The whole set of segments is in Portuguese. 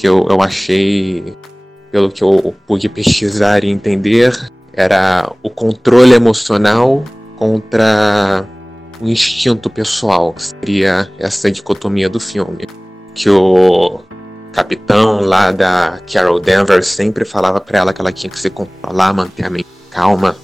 que eu, eu achei, pelo que eu pude pesquisar e entender, era o controle emocional contra o instinto pessoal, que seria essa dicotomia do filme. Que o capitão lá da Carol Danvers sempre falava para ela que ela tinha que se controlar, manter a mente calma,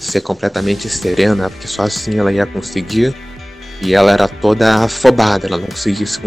ser completamente serena, porque só assim ela ia conseguir. E ela era toda afobada, ela não conseguia se,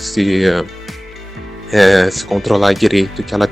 se, é, se controlar direito, que ela,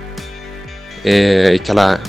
é, que ela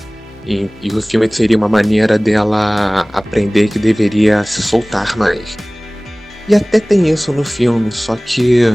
e, e, o filme seria uma maneira dela aprender que deveria se soltar mais. E até tem isso no filme, só que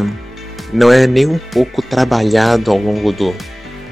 não é nem um pouco trabalhado ao longo do,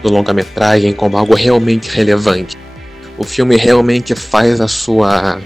do longa-metragem como algo realmente relevante. O filme realmente faz a sua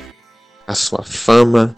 a sua fama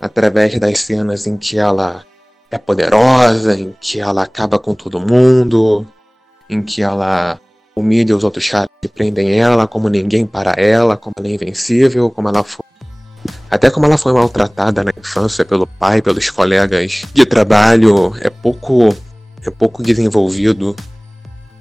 através das cenas em que ela é poderosa, em que ela acaba com todo mundo, em que ela humilha os outros caras que prendem ela, como ninguém para ela, como ela é invencível, como ela foi. Até como ela foi maltratada na infância pelo pai, pelos colegas de trabalho, é pouco é pouco desenvolvido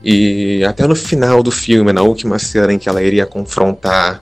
e até no final do filme, na última cena em que ela iria confrontar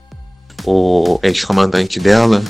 o ex-comandante dela,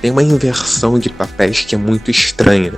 tem uma inversão de papéis que é muito estranha.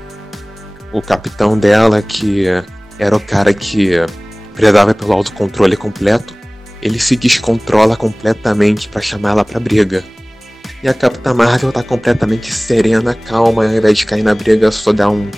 O capitão dela, que era o cara que prezava pelo autocontrole completo, ele se descontrola completamente para chamar ela pra briga. E a Capitã Marvel tá completamente serena, calma, ao invés de cair na briga, só dá um,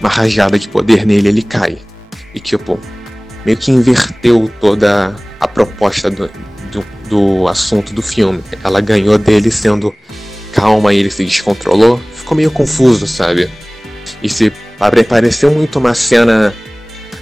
uma rajada de poder nele ele cai. E tipo, meio que inverteu toda a proposta do, do, do, assunto do filme. Ela ganhou dele sendo calma e ele se descontrolou. Ficou meio confuso, sabe? E se pareceu muito uma cena.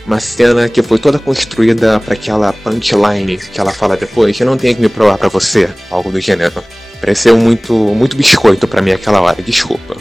Uma cena que foi toda construída para aquela punchline que ela fala depois. Eu não tenho que me provar para você, algo do gênero. Pareceu muito, muito biscoito para mim aquela hora, desculpa.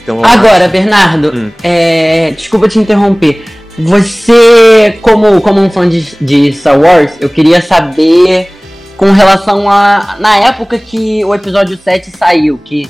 Então, Agora, acho... Bernardo, hum. é... desculpa te interromper. Você, como, como um fã de, de Star Wars, eu queria saber com relação a. Na época que o episódio 7 saiu, que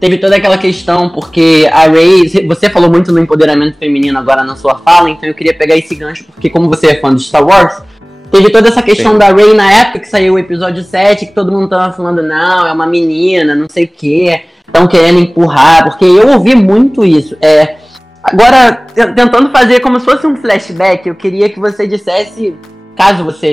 teve toda aquela questão, porque a Rey. Você falou muito no empoderamento feminino agora na sua fala, então eu queria pegar esse gancho, porque como você é fã de Star Wars, teve toda essa questão Sim. da Rey na época que saiu o episódio 7, que todo mundo tava falando, não, é uma menina, não sei o que, estão querendo empurrar, porque eu ouvi muito isso. É, Agora, tentando fazer como se fosse um flashback, eu queria que você dissesse, caso você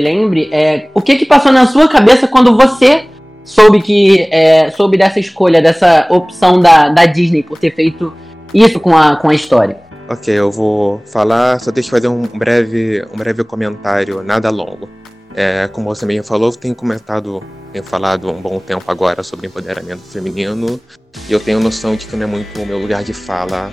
lembre, é, o que que passou na sua cabeça quando você soube que é, soube dessa escolha, dessa opção da, da Disney por ter feito isso com a, com a história. Ok, eu vou falar, só deixa eu fazer um breve, um breve comentário, nada longo. É, como você mesmo falou, eu tenho comentado, tenho falado um bom tempo agora sobre empoderamento feminino, e eu tenho noção de que não é muito o meu lugar de fala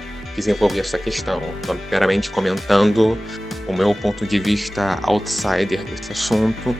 desenvolver essa questão. Então, primeiramente comentando o meu ponto de vista outsider desse assunto,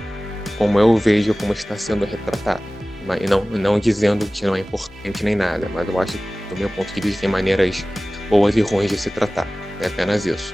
como eu vejo como está sendo retratado. E não, não dizendo que não é importante nem nada, mas eu acho que, do meu ponto de vista, tem maneiras boas e ruins de se tratar. É apenas isso.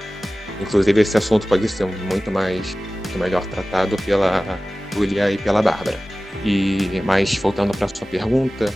Inclusive, esse assunto pode ser muito mais muito melhor tratado pela Julia e pela Bárbara. E, mas, voltando para sua pergunta,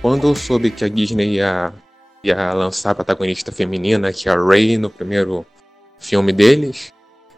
quando eu soube que a Disney ia ia lançar a protagonista feminina, que é a Ray, no primeiro filme deles,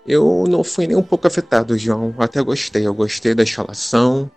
eu não fui nem um pouco afetado, João. Até gostei. Eu gostei da escalação.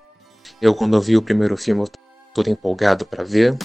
Eu, quando vi o primeiro filme, eu todo empolgado para ver.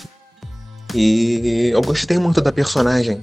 E eu gostei muito da personagem.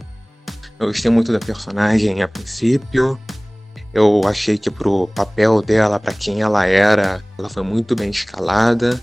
Eu gostei muito da personagem a princípio. Eu achei que pro papel dela, para quem ela era, ela foi muito bem escalada.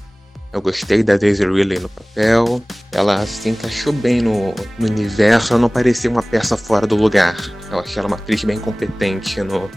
Eu gostei da Daisy Ridley no papel. Ela se encaixou bem no, no universo, ela não parecia uma peça fora do lugar. Eu achei ela uma atriz bem competente no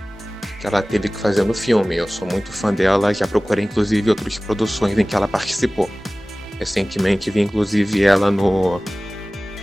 que ela teve que fazer no filme. Eu sou muito fã dela, já procurei inclusive outras produções em que ela participou. Recentemente vi inclusive ela no,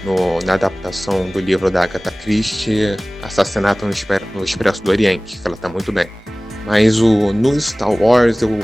no na adaptação do livro da Agatha Christie, Assassinato no, no Expresso do Oriente, que ela tá muito bem. Mas o, no Star Wars eu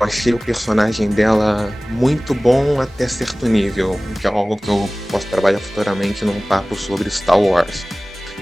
achei o personagem dela muito bom até certo nível, que é algo que eu posso trabalhar futuramente num papo sobre Star Wars,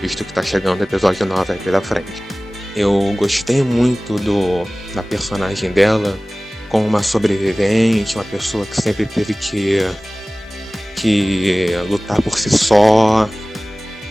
visto que está chegando o episódio 9 aí pela frente. Eu gostei muito do, da personagem dela como uma sobrevivente, uma pessoa que sempre teve que, que lutar por si só,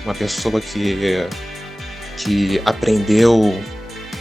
uma pessoa que, que aprendeu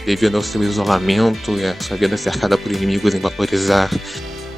devido ao seu isolamento e a sua vida cercada por inimigos em valorizar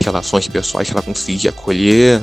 relações pessoais que ela conseguia acolher.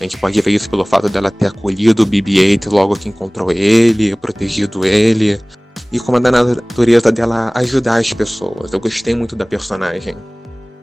A gente pode ver isso pelo fato dela ter acolhido o BB-8 logo que encontrou ele, protegido ele, e como é da natureza dela ajudar as pessoas. Eu gostei muito da personagem,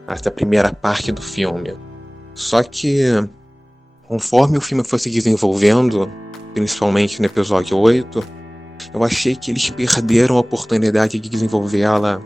essa primeira parte do filme. Só que, conforme o filme fosse desenvolvendo, principalmente no episódio 8, eu achei que eles perderam a oportunidade de desenvolver ela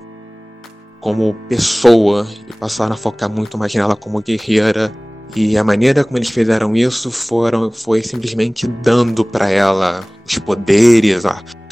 como pessoa e passaram a focar muito mais nela como guerreira. E a maneira como eles fizeram isso foram, foi simplesmente dando para ela os poderes.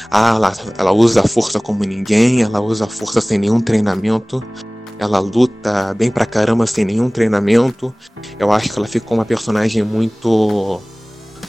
Ah, ela, ela usa a força como ninguém, ela usa a força sem nenhum treinamento. Ela luta bem pra caramba sem nenhum treinamento. Eu acho que ela ficou uma personagem muito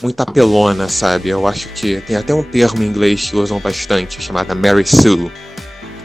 muito apelona, sabe? Eu acho que tem até um termo em inglês que usam bastante, chamada Mary Sue.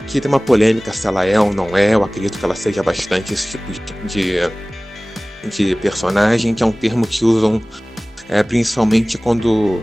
Que tem uma polêmica se ela é ou não é, eu acredito que ela seja bastante esse tipo de, de personagem, que é um termo que usam é, principalmente quando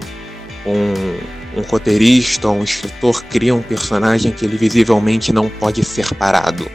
um, um roteirista ou um escritor cria um personagem que ele visivelmente não pode ser parado.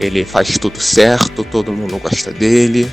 Ele faz tudo certo, todo mundo gosta dele,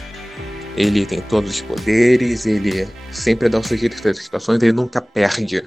ele tem todos os poderes, ele sempre dá o seu jeito das situações, ele nunca perde.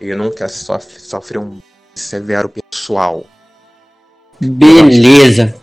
Ele nunca sofre, sofre um severo pessoal. Beleza.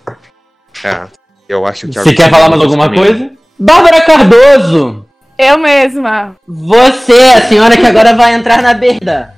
É, eu acho que... Você quer falar mais alguma coisa? Bárbara Cardoso! Eu mesma. Você, a senhora que agora vai entrar na berda.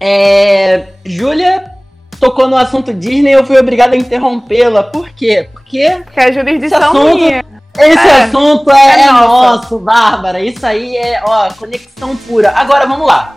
É... Júlia tocou no assunto Disney e eu fui obrigada a interrompê-la. Por quê? Porque... Porque a jurisdição assunto... minha. Esse é, assunto é, é nosso, Bárbara. Isso aí é, ó, conexão pura. Agora, vamos lá.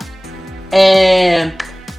É...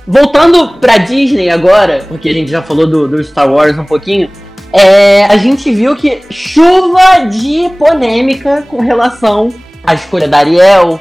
Voltando pra Disney agora, porque a gente já falou do, do Star Wars um pouquinho, é, a gente viu que chuva de polêmica com relação à escolha da Ariel,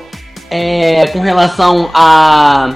é, com relação a,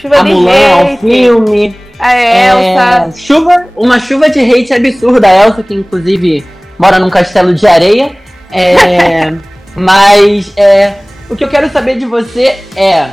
chuva a Mulan, ao filme. A Elsa. É, chuva, uma chuva de hate absurda. A Elsa, que inclusive mora num castelo de areia. É, mas é, o que eu quero saber de você é,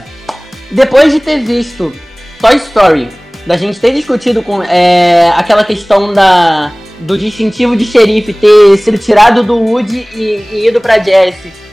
depois de ter visto Toy Story, da gente ter discutido com é, aquela questão da, do distintivo de xerife ter sido tirado do Woody e, e ido pra Jessie.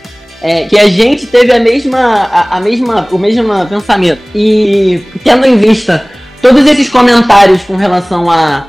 É, que a gente teve a mesma, a, a, mesma, o mesmo pensamento. E tendo em vista todos esses comentários com relação a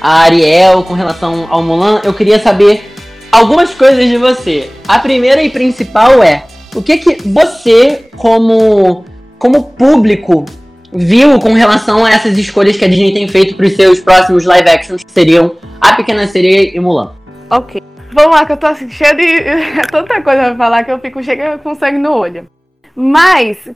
a Ariel, com relação ao Mulan, eu queria saber algumas coisas de você. A primeira e principal é o que que você, como, como público, viu com relação a essas escolhas que a Disney tem feito para os seus próximos live actions, que seriam A Pequena Sereia e Mulan? Ok. Vamos lá, que eu tô assim, cheia de tanta coisa pra falar que eu fico cheia com sangue no olho. Mas,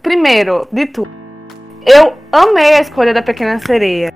primeiro de tudo, eu amei a escolha da Pequena Sereia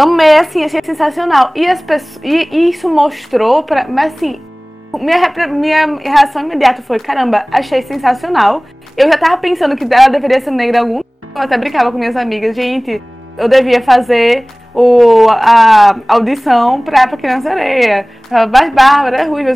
amei, assim, achei sensacional. E, as pessoas, e, e isso mostrou pra. Mas assim, minha, minha reação imediata foi: caramba, achei sensacional. Eu já tava pensando que ela deveria ser negra algum. Eu até brincava com minhas amigas, gente, eu devia fazer o, a audição pra Pequena Sereia. Mas Bárbara é ruiva.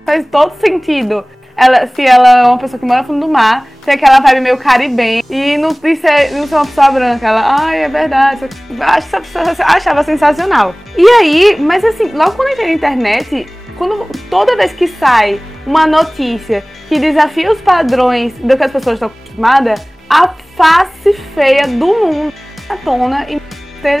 Faz todo sentido ela, se ela é uma pessoa que mora no fundo do mar, tem aquela vibe meio caribenha e não, de ser, não ser uma pessoa branca. Ela, ai, é verdade, acho, achava sensacional. E aí, mas assim, logo quando entrei na internet, quando, toda vez que sai uma notícia que desafia os padrões do que as pessoas estão acostumadas, a face feia do mundo à tona e ter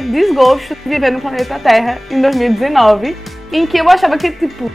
desgosto de viver no planeta Terra em 2019, em que eu achava que, tipo,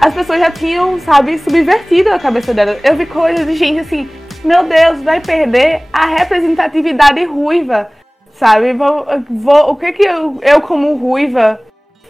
as pessoas já tinham, sabe, subvertido a cabeça dela. Eu vi coisas de gente assim, meu Deus, vai perder a representatividade ruiva, sabe? Vou, vou, o que que eu, eu, como ruiva,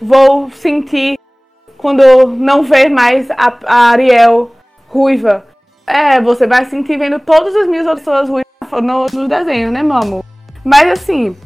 vou sentir quando não ver mais a, a Ariel ruiva? É, você vai sentir vendo todas as minhas pessoas ruivas no, nos desenhos, né, meu amor? Mas assim,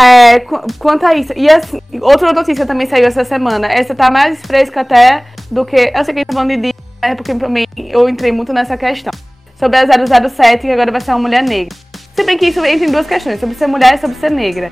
é, quanto a isso, e assim, outra notícia também saiu essa semana. Essa tá mais fresca até do que. Eu sei que tá falando de dia, né, porque também eu entrei muito nessa questão. Sobre a 007, que agora vai ser uma mulher negra. Se bem que isso entra em duas questões, sobre ser mulher e sobre ser negra.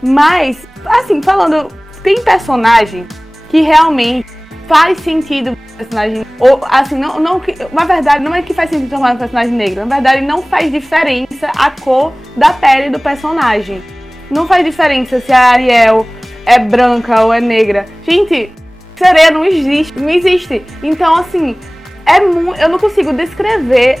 Mas, assim, falando, tem personagem que realmente faz sentido personagem. Ou, assim, não, não, na verdade, não é que faz sentido tomar um personagem negro. Na verdade, não faz diferença a cor da pele do personagem. Não faz diferença se a Ariel é branca ou é negra. Gente, sereia não existe, não existe. Então, assim, é eu não consigo descrever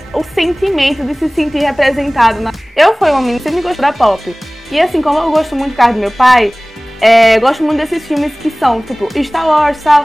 o sentimento de se sentir representado. Na... Eu fui uma menina que sempre gostou da pop. E assim, como eu gosto muito do carro do meu pai, é, gosto muito desses filmes que são, tipo, Star Wars, tal,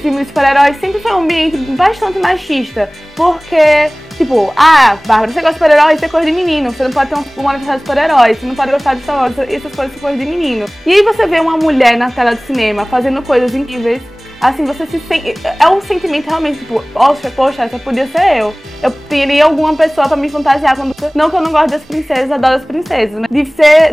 filmes de super-heróis, sempre foi um ambiente bastante machista. Porque, tipo, ah, Bárbara, você gosta de super-heróis, isso é coisa de menino. Você não pode ter uma manifestação de super-heróis, você não pode gostar de Star Wars, essas coisas são coisa de menino. E aí você vê uma mulher na tela de cinema fazendo coisas incríveis assim, você se sente. É um sentimento realmente, tipo, poxa, poxa, essa podia ser eu. Eu teria alguma pessoa pra me fantasiar quando. Não que eu não gosto das princesas, adoro as princesas, mas de, ser,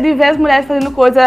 de ver as mulheres fazendo coisas,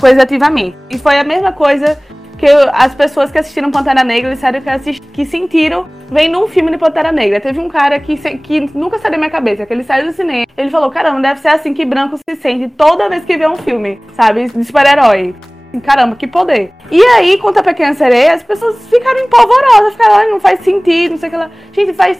coisas ativamente. E foi a mesma coisa que as pessoas que assistiram Pantera Negra disseram que, assist, que sentiram vendo um filme de Pantera Negra. Teve um cara que, que nunca saiu da minha cabeça, que ele saiu do cinema. Ele falou: caramba, deve ser assim que branco se sente toda vez que vê um filme, sabe? De super-herói. Caramba, que poder. E aí, quanto a Pequena Sereia, as pessoas ficaram empolvorosas, ficaram, não faz sentido, não sei o que lá. Gente, faz.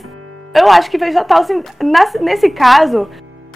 Eu acho que fez total sentido. Nesse caso,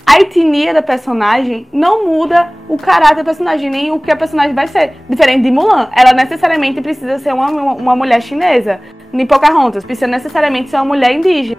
a etnia da personagem não muda o caráter da personagem, nem o que a personagem vai ser. Diferente de Mulan. Ela necessariamente precisa ser uma, uma mulher chinesa. Nem Pocahontas, precisa necessariamente ser uma mulher indígena.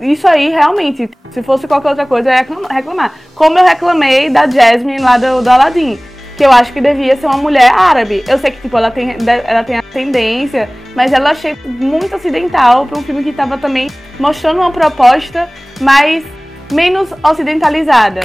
Isso aí, realmente, se fosse qualquer outra coisa, eu ia reclamar. Como eu reclamei da Jasmine lá do, do Aladdin que eu acho que devia ser uma mulher árabe. Eu sei que tipo ela tem ela tem a tendência, mas ela achei muito ocidental para um filme que estava também mostrando uma proposta mais menos ocidentalizada.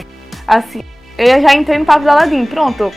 Assim, eu já entrei no papo do Aladdin, pronto.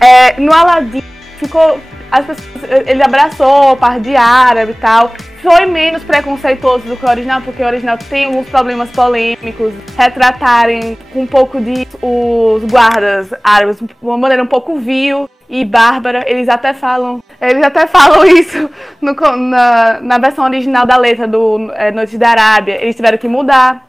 É, no Aladdin ficou as pessoas, ele abraçou o par de árabe e tal foi menos preconceituoso do que o original, porque o original tem alguns problemas polêmicos, retratarem com um pouco de os guardas árabes de uma maneira um pouco vil e bárbara. Eles até falam, eles até falam isso no, na, na versão original da letra do é, Noite da Arábia. Eles tiveram que mudar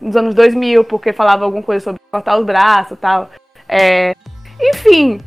nos anos 2000 porque falava alguma coisa sobre cortar os braços e tal. É, enfim,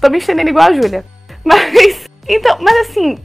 tô me estendendo igual a Júlia. Mas então, mas assim,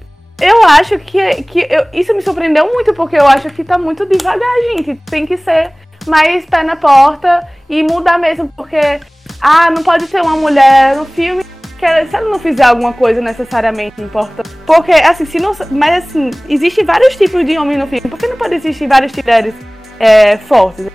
eu acho que, que eu, isso me surpreendeu muito, porque eu acho que tá muito devagar, gente. Tem que ser mais pé na porta e mudar mesmo, porque, ah, não pode ter uma mulher no filme que se ela não fizer alguma coisa necessariamente importante. Porque, assim, se não. Mas assim, existem vários tipos de homem no filme. Por que não pode existir vários tipos de mulheres é, fortes?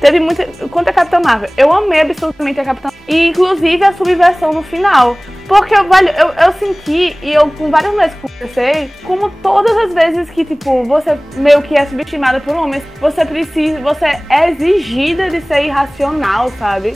Teve muita. Quanto a Capitã Marvel, eu amei absolutamente a Capitã E inclusive a subversão no final. Porque eu, eu, eu senti, e eu com várias vezes conversei, como todas as vezes que, tipo, você meio que é subestimada por homens, você precisa, você é exigida de ser irracional, sabe?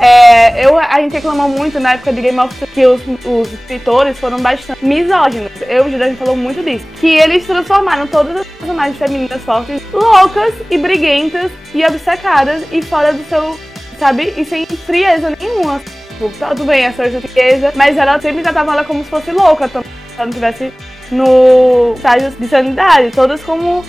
É, eu, a gente reclamou muito na época de Game of Thrones que os, os escritores foram bastante misóginos. Eu o Juliano falou muito disso. Que eles transformaram todas as personagens femininas fortes loucas e briguentas e obcecadas e fora do seu, sabe? E sem frieza nenhuma. Tipo, tudo bem, essa é frieza, mas ela sempre tratava ela como se fosse louca, se ela não tivesse no estágio de sanidade, todas como.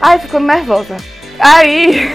Ai, ficando nervosa. Aí,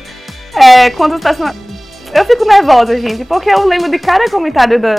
é, quando os personagens eu fico nervosa, gente, porque eu lembro de cada comentário da,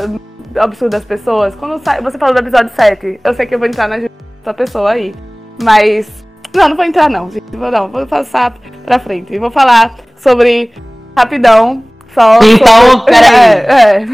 absurdo das pessoas. Quando sai, você falou do episódio 7, eu sei que eu vou entrar na da pessoa aí. Mas. Não, não vou entrar não, gente. Vou, não, vou passar pra frente. Vou falar sobre. Rapidão. Só então, sobre... peraí. É, é.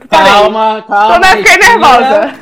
calma, calma. Quando eu fiquei nervosa.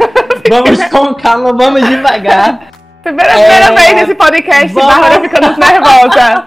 Vamos com calma, vamos devagar. Primeira, é... primeira vez nesse podcast, vamos... Bárbara ficando nervosa.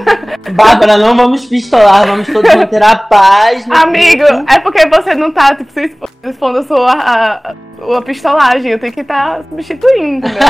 Bárbara, não vamos pistolar, vamos todos manter a paz. Amigo, é porque você não tá tipo, expondo a sua a, a pistolagem. Eu tenho que estar tá substituindo, né?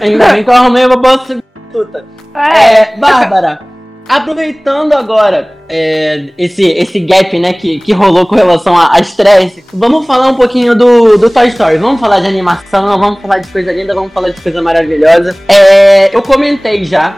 Ainda bem que eu arrumei uma boa substituta. É. é Bárbara. Aproveitando agora é, esse, esse gap né, que, que rolou com relação a, estresse, vamos falar um pouquinho do, do Toy Story. Vamos falar de animação, vamos falar de coisa linda, vamos falar de coisa maravilhosa. É, eu comentei já,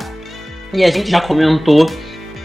e a gente já comentou,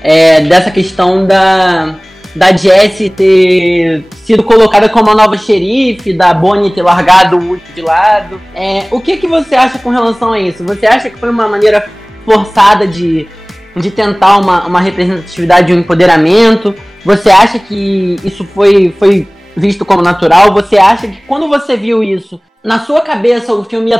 é, dessa questão da, da Jessie ter sido colocada como a nova xerife, da Bonnie ter largado o Woody de lado. É, o que, que você acha com relação a isso? Você acha que foi uma maneira forçada de de tentar uma, uma representatividade um empoderamento? Você acha que isso foi, foi visto como natural? Você acha que quando você viu isso, na sua cabeça o filme ia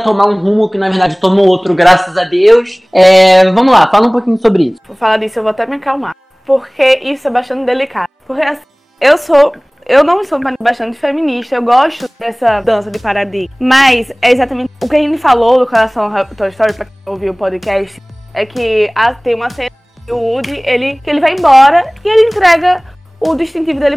tomar um rumo que na verdade tomou outro, graças a Deus? É, vamos lá, fala um pouquinho sobre isso. Vou falar disso, eu vou até me acalmar. Porque isso é bastante delicado. Porque assim, eu sou eu não sou bastante feminista, eu gosto dessa dança de paradigma. Mas é exatamente o que a gente falou relação ao Toy Story, pra quem ouviu o podcast, é que a, tem uma cena do Woody, ele, que ele vai embora e ele entrega o distintivo dele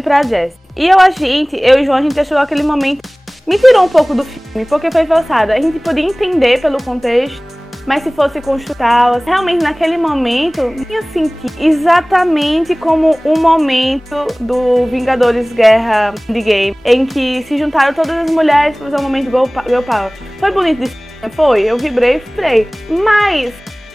pra Jess. E eu, a gente, eu e o João, a gente achou aquele momento. Me tirou um pouco do filme, porque foi forçado. A gente podia entender pelo contexto, mas se fosse construtal, realmente naquele momento, tinha sentido exatamente como o momento do Vingadores Guerra de Game, em que se juntaram todas as mulheres para fazer um momento Girl Power. Foi bonito de foi, eu vibrei, vibrei. Mas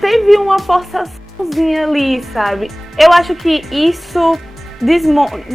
teve uma forçaçãozinha ali, sabe? Eu acho que isso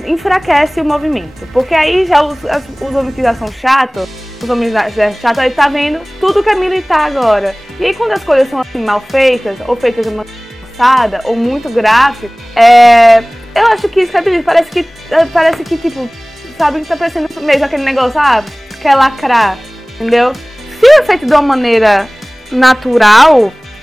enfraquece o movimento. Porque aí já os, as, os homens que já são chatos, os homens já chatos, aí tá vendo tudo que é militar agora. E aí quando as coisas são assim mal feitas, ou feitas de uma forçada, ou muito gráfico, é, eu acho que isso é Parece que, parece que, tipo, sabe que tá parecendo mesmo aquele negócio, ah, quer lacrar, entendeu? Se é feito de uma maneira natural,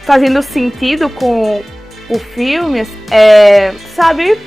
fazendo sentido com o filme, é, sabe,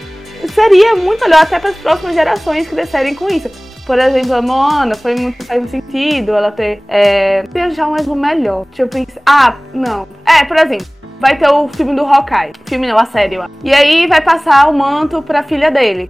seria muito melhor até para as próximas gerações que descerem com isso. Por exemplo, a Moana foi muito faz sentido ela ter é, ter já um exemplo melhor. Pensar. Ah, não. É, por exemplo, vai ter o filme do Hawkeye. Filme não, a série. E aí vai passar o manto pra filha dele.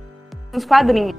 Nos quadrinhos.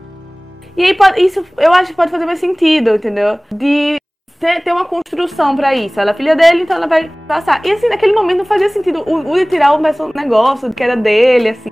E aí isso eu acho que pode fazer mais sentido, entendeu? De ter, ter uma construção para isso. Ela é filha dele, então ela vai passar. E assim, naquele momento não fazia sentido o, o tirar o negócio que era dele, assim.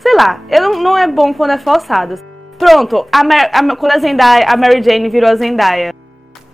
Sei lá, eu, não é bom quando é forçado. Pronto, a, a, quando a Zendaya, a Mary Jane virou a Zendaya.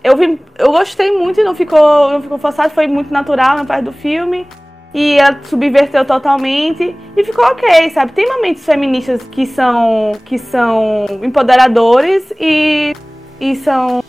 Eu, vi, eu gostei muito e não ficou, não ficou forçado, foi muito natural na parte do filme. E ela subverteu totalmente e ficou ok, sabe? Tem momentos feministas que são que são empoderadores e, e são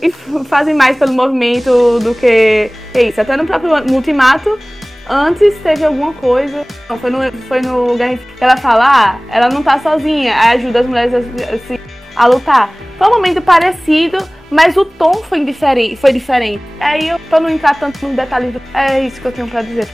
e fazem mais pelo movimento do que é isso. Até no próprio Ultimato, antes teve alguma coisa. Não, foi no, foi no Guerra Ela fala, ah, ela não tá sozinha, ajuda as mulheres a, assim, a lutar. Foi um momento parecido, mas o tom foi diferente. Foi diferente. Aí eu, pra não entrar tanto no detalhe, é isso que eu tenho pra dizer.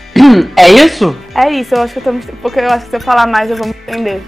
É isso? É isso, eu acho que eu tô Porque eu acho que se eu falar mais eu vou me entender.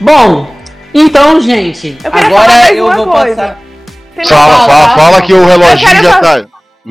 Bom, então, gente, agora eu vou coisa. passar. Fala, fala, fala que o reloginho já tá.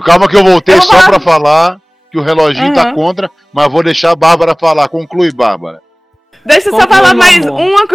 Calma que eu voltei eu só falar... pra falar que o reloginho uhum. tá contra, mas vou deixar a Bárbara falar. Conclui, Bárbara. Deixa eu só falar mais uma,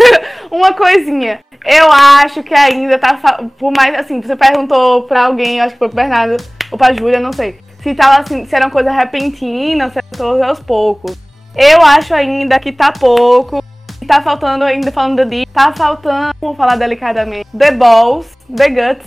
uma coisinha. Eu acho que ainda tá. Por mais assim, você perguntou pra alguém, acho que foi pro Bernardo ou pra Júlia, não sei. Se tava assim, se era uma coisa repentina, se era aos poucos. Eu acho ainda que tá pouco. Tá faltando, ainda falando de. Tá faltando, vamos falar delicadamente, The Balls, The Guts,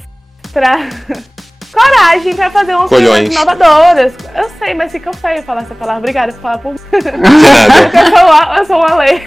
pra. coragem pra fazer umas coisas inovadoras. Eu sei, mas fica feio falar essa palavra. Obrigada por falar por mim. eu, sou uma, eu sou uma lei.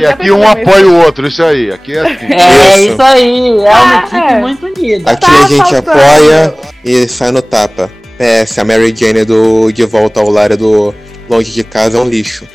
E aqui um apoia o outro, isso aí. Aqui é assim. É isso, isso aí, é uma ah, equipe é. muito unida. Aqui tá a gente faltando. apoia e sai no tapa. PS, a Mary Jane do De Volta ao Lar do Longe de Casa é um lixo.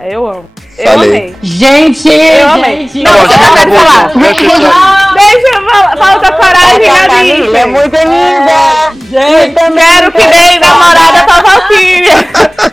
Eu amo. Eu Falei. amei. Gente, eu amei. Gente. Não, não, deixa eu falar. Deixa eu falar. Falta coragem na Disney. É muito linda. Gente, quero que dê namorada pra Valkyria.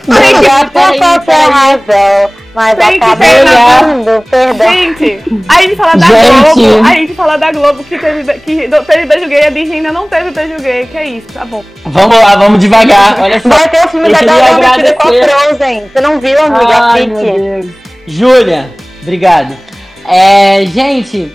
Tem que por qualquer razão. Mas Tem acaba olhando, perdão. Gente, aí a gente fala da gente. Globo, aí a gente fala da Globo que teve, que teve beijo gay, a Disney ainda não teve beijo gay, que é isso, tá bom. Vamos lá, vamos devagar, olha só. Vai ter o filme da Gaga com a Frozen, você não viu, amiga? Ai, meu Deus. Júlia, obrigado. É, gente,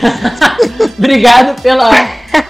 obrigado pela,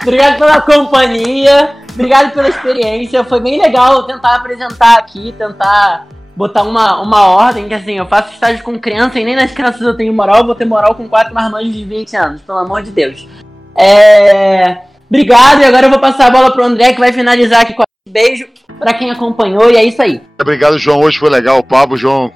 obrigado pela companhia, obrigado pela experiência. Foi bem legal tentar apresentar aqui, tentar botar uma, uma ordem, que assim, eu faço estágio com criança e nem nas crianças eu tenho moral, eu vou ter moral com quatro marmanjos de 20 anos, pelo amor de Deus. É, obrigado, e agora eu vou passar a bola pro André, que vai finalizar aqui com um beijo para quem acompanhou, e é isso aí. Obrigado, João, hoje foi legal o papo, João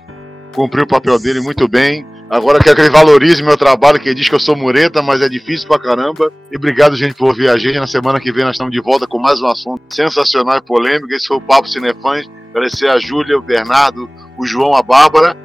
cumpriu o papel dele muito bem. Agora quero que ele valorize meu trabalho, que ele diz que eu sou mureta, mas é difícil pra caramba. E obrigado, gente, por ouvir a gente. Na semana que vem nós estamos de volta com mais um assunto sensacional e polêmico. Esse foi o Papo Cinefãs. Agradecer a Júlia, o Bernardo, o João, a Bárbara.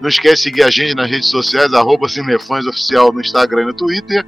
Não esquece de seguir a gente nas redes sociais, arroba Cinefãs Oficial no Instagram e no Twitter.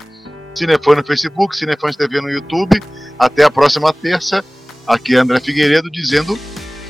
Cinefãs no Facebook, Cinefãs TV no YouTube. Até a próxima terça. Aqui é André Figueiredo dizendo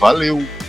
valeu!